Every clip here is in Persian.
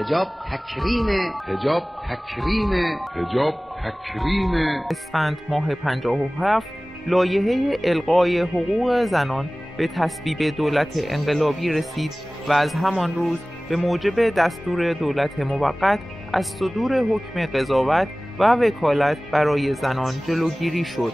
هجاب تکریم. هجاب تکریم. هجاب تکریم. اسفند ماه 57 لایحه القای حقوق زنان. به تصویب دولت انقلابی رسید و از همان روز به موجب دستور دولت موقت از صدور حکم قضاوت و وکالت برای زنان جلوگیری شد.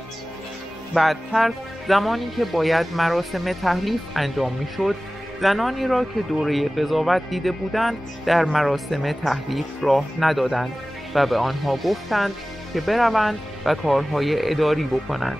بعدتر زمانی که باید مراسم تحلیف انجام می‌شد زنانی را که دوره قضاوت دیده بودند در مراسم تحلیف راه ندادند و به آنها گفتند که بروند و کارهای اداری بکنند.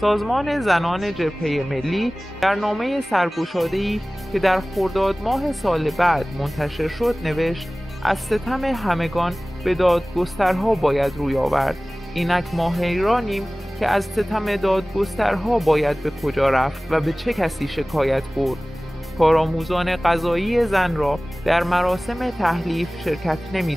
سازمان زنان جبهه ملی در نامه سرگشاده‌ای که در خرداد ماه سال بعد منتشر شد نوشت از ستم همگان به دادگسترها باید روی آورد. اینک ماه ایرانیم که از ستم دادگسترها باید به کجا رفت و به چه کسی شکایت برد. کارآموزان قضایی زن را در مراسم تحلیف شرکت نمی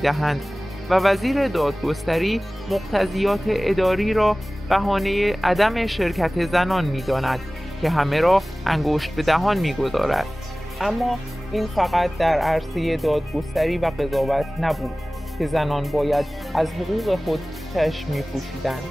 دهند و وزیر دادگستری مقتضیات اداری را بهانه عدم شرکت زنان می داند که همه را انگشت به دهان می گذارد. اما این فقط در عرصه دادگستری و قضاوت نبود که زنان باید از حقوق خود چشم می پوشیدند.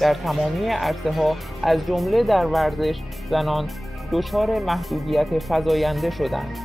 در تمامی عرصه ها از جمله در ورزش زنان دچار محدودیت فزاینده شدند.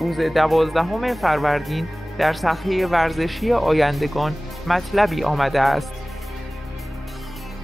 روز دوازدهم فروردین در صفحه ورزشی آیندگان مطلبی آمده است.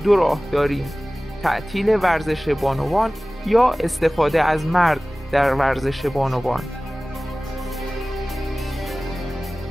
دو راه داریم تعطیل ورزش بانوان یا استفاده از مرد در ورزش بانوان.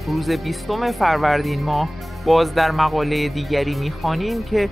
روز بیستم فروردین ماه باز در مقاله دیگری می‌خوانیم که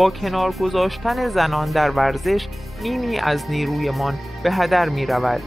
با کنار گذاشتن زنان در ورزش نیمی از نیرویمان به هدر می رود.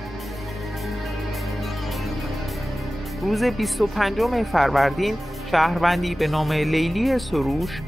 روز 25 فروردین شهروندی به نام لیلی سروش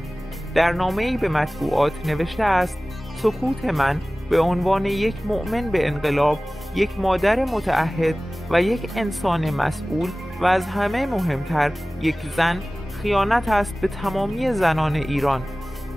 در نامه‌ای به مطبوعات نوشته است سکوت من به عنوان یک مؤمن به انقلاب یک مادر متعهد و یک انسان مسئول و از همه مهمتر یک زن خیانت است به تمامی زنان ایران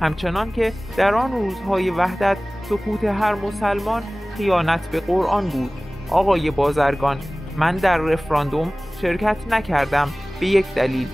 همچنان که در آن روزهای وحدت سکوت هر مسلمان خیانت به قرآن بود. آقای بازرگان من در رفراندوم شرکت نکردم به یک دلیل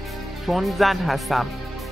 چون زن هستم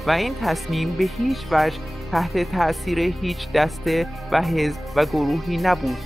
و این تصمیم به هیچ وجه تحت تأثیر هیچ دسته و حزب و گروهی نبود.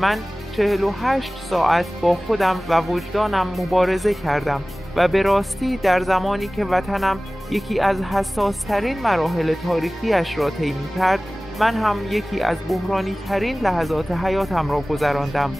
من 48 ساعت با خودم و وجدانم مبارزه کردم و به راستی در زمانی که وطنم یکی از حساسترین مراحل تاریخیش را طی کرد من هم یکی از بحرانی ترین لحظات حیاتم را گذراندم.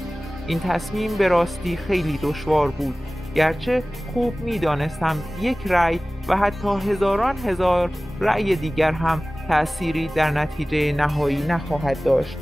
این تصمیم به راستی خیلی دشوار بود گرچه خوب می‌دانستم یک رأی و حتی هزاران هزار رأی دیگر هم تأثیری در نتیجه نهایی نخواهد داشت.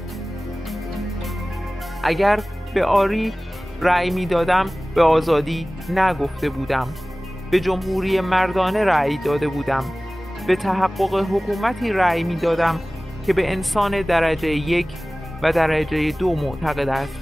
اگر به آری رأی می‌دادم به آزادی نگفته بودم. به جمهوری مردانه رأی داده بودم. به تحقق حکومتی رأی می‌دادم که به انسان درجه یک و درجه دو معتقد است.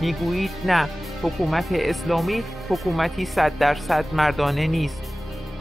می‌گویید نه حکومت اسلامی حکومتی صد درصد مردانه نیست.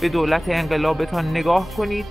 به دولت انقلابتان نگاه کنید.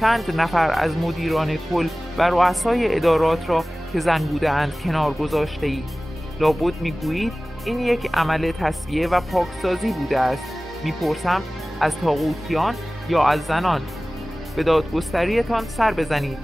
چند نفر از مدیران کل و رؤسای ادارات را که زن بودند کنار گذاشته اید لابد می‌گویید این یک عمل تصویه و پاکسازی بوده است. می‌پرسم از تاغوتیان یا از زنان؟ به دادگستریتان سر بزنید.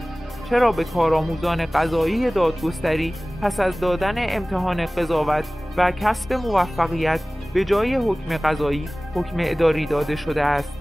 چرا به کارآموزان قضایی دادگستری پس از دادن امتحان قضاوت و کسب موفقیت به جای حکم قضایی حکم اداری داده شده است؟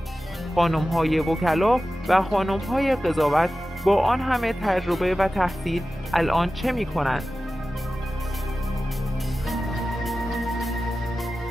خانم های وکلا و خانم های قضاوت با آن همه تجربه و تحصیل الان چه می کنند؟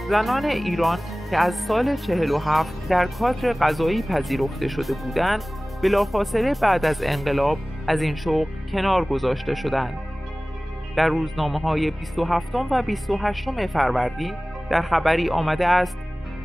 زنان ایران که از سال 47 در کادر قضایی پذیرفته شده بودند بلافاصله بعد از انقلاب از این شغل کنار گذاشته شدند. در روزنامه های 27 و 28 فروردین در خبری آمده است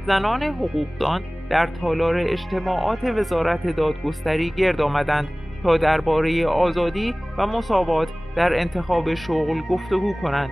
زنان حقوقدان در تالار اجتماعات وزارت دادگستری گرد آمدند تا درباره آزادی و مساوات در انتخاب شغل گفتگو کنند.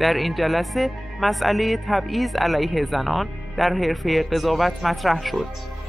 در این جلسه مسئله تبعیض علیه زنان در حرفه قضاوت مطرح شد.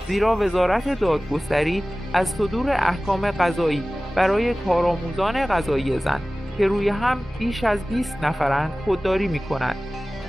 زیرا وزارت دادگستری از صدور احکام قضایی برای کارآموزان قضایی زن که روی هم بیش از 20 نفرند خودداری می کند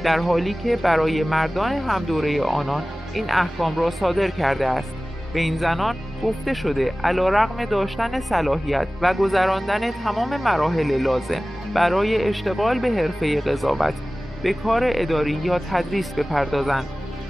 در حالی که برای مردان هم دوره آنان این احکام را صادر کرده است. به این زنان گفته شده علا رقم داشتن صلاحیت و گذراندن تمام مراحل لازم برای اشتغال به حرفه قضاوت به کار اداری یا تدریس بپردازند.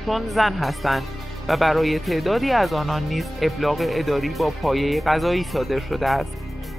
چون زن هستند و برای تعدادی از آنان نیز ابلاغ اداری با پایه قضایی صادر شده است.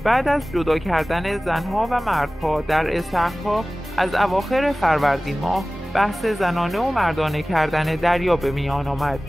بعد از جدا کردن زنها و مردها در استخرها از اواخر فروردین ماه بحث زنانه و مردانه کردن دریا به میان آمد.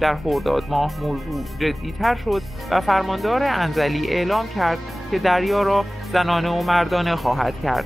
در خرداد ماه موضوع جدیتر شد و فرماندار انزلی اعلام کرد که دریا را زنانه و مردانه خواهد کرد.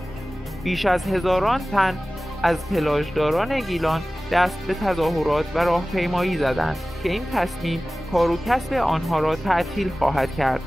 بیش از هزاران تن از پلاژداران گیلان دست به تظاهرات و راهپیمایی زدند که این تصمیم کار و کسب آنها را تعطیل خواهد کرد.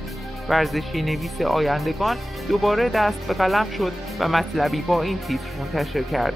ورزشی نویس آیندگان دوباره دست به قلم شد و مطلبی با این تیتر منتشر کرد.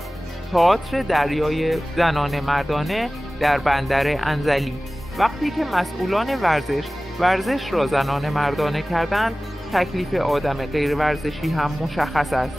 تئاتر دریای زنان مردانه در بندر انزلی. وقتی که مسئولان ورزش ورزش را زنان مردانه کردند تکلیف آدم غیر ورزشی هم مشخص است.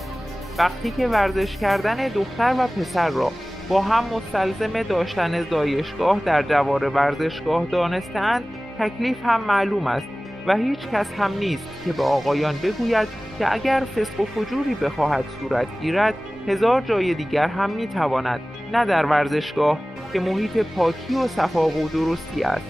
وقتی که ورزش کردن دختر و پسر را با هم مستلزم داشتن زایشگاه در جوار ورزشگاه دانستند تکلیف هم معلوم است و هیچ کس هم نیست که به آقایان بگوید که اگر فسق و فجوری بخواهد صورت گیرد هزار جای دیگر هم می‌تواند نه در ورزشگاه که محیط پاکی و صفا و درستی است.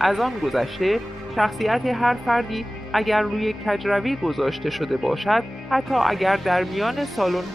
از آن گذشته شخصیت هر فردی اگر روی کجروی گذاشته شده باشد حتی اگر در میان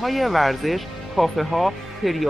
های ورزش کافه ها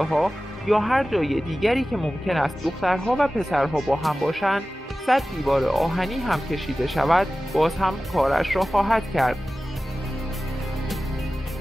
ها یا هر جای دیگری که ممکن است دخترها و پسرها با هم باشند صد دیوار آهنی هم کشیده شود باز هم کارش را خواهد کرد.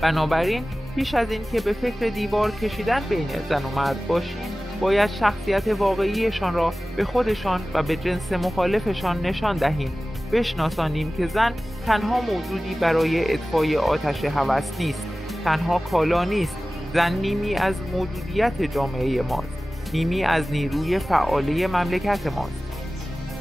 بنابراین پیش از اینکه به فکر دیوار کشیدن بین زن و مرد باشیم باید شخصیت واقعیشان را به خودشان و به جنس مخالفشان نشان دهیم. بشناسانیم که زن تنها موجودی برای اطفای آتش هوس نیست تنها کالا نیست. زن نیمی از موجودیت جامعه ماست. نیمی از نیروی فعاله مملکت ماست.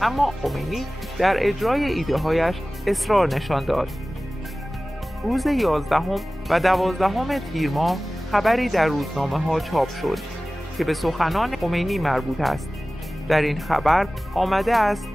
اما خمینی در اجرای ایده هایش اصرار نشان داد. روز یازدهم و دوازدهم تیر ماه خبری در روزنامه ها چاپ شد که به سخنان خمینی مربوط است. در این خبر آمده است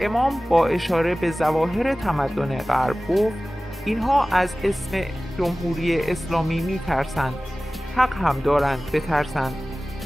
امام با اشاره به زواهر تمدن غرب گفت اینها از اسم جمهوری اسلامی می ترسند حق هم دارند بترسند.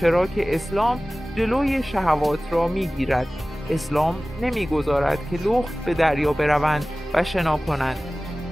چرا که اسلام جلوی شهوات را می گیرد اسلام نمی‌گذارد که لخت به دریا بروند و شنا کنند.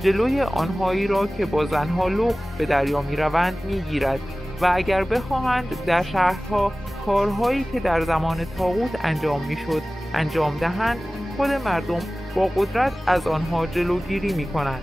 جلوی آنهایی را که با زنها لخت به دریا می روند می گیرد و اگر بخواهند در شهرها کارهایی که در زمان تاغوت انجام می‌شد انجام دهند خود مردم با قدرت از آنها جلوگیری می کنند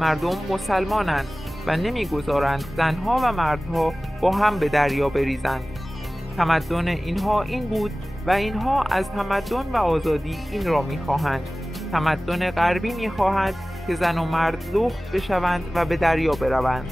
مردم مسلمانند و نمی‌گذارند زنها و مردها با هم به دریا بریزند. تمدن اینها این بود و اینها از تمدن و آزادی این را می‌خواهند. تمدن غربی می‌خواهد که زن و مرد لخت بشوند و به دریا بروند.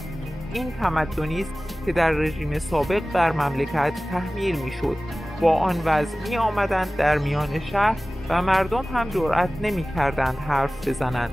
این تمدنی است که در رژیم سابق بر مملکت تحمیل می‌شد. با آن وضع می آمدند در میان شهر و مردم هم جرأت نمی کردند حرف بزنند.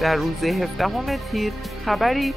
در روز هفدهم تیر خبری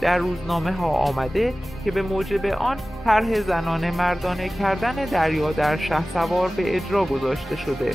در روزنامه ها آمده که به موجب آن طرح زنان مردانه کردن دریا در شه سوار به اجرا گذاشته شده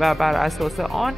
و بر اساس آن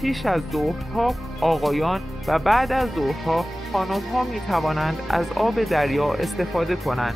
پیش از ظهرها آقایان و بعد از ظهرها خانمها می توانند از آب دریا استفاده کنند.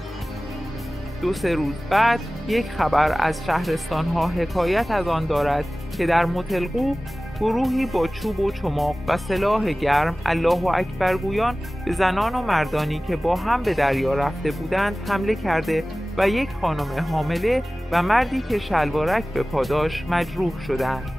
دو سه روز بعد یک خبر از شهرستان ها حکایت از آن دارد که در متلقو گروهی با چوب و چماق و سلاح گرم الله اکبر گویان به زنان و مردانی که با هم به دریا رفته بودند حمله کرده و یک خانم حامله و مردی که شلوارک به پاداش مجروح شدند.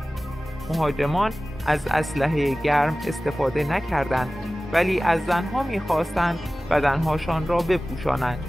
مهاجمان از اسلحه گرم استفاده نکردند ولی از زنها می‌خواستند بدنهاشان را بپوشانند.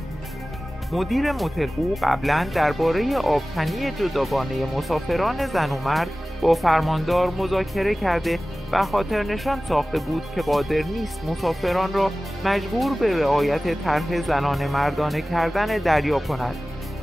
مدیر مترقو قبلا درباره آبتنی جداگانه مسافران زن و مرد با فرماندار مذاکره کرده و خاطر نشان ساخته بود که قادر نیست مسافران را مجبور به رعایت طرح زنان مردانه کردن دریا کند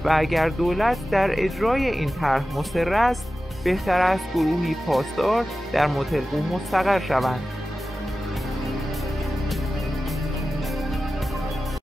و اگر دولت در اجرای این طرح مصر است بهتر است گروهی پاسدار در متلقو مستقر شوند.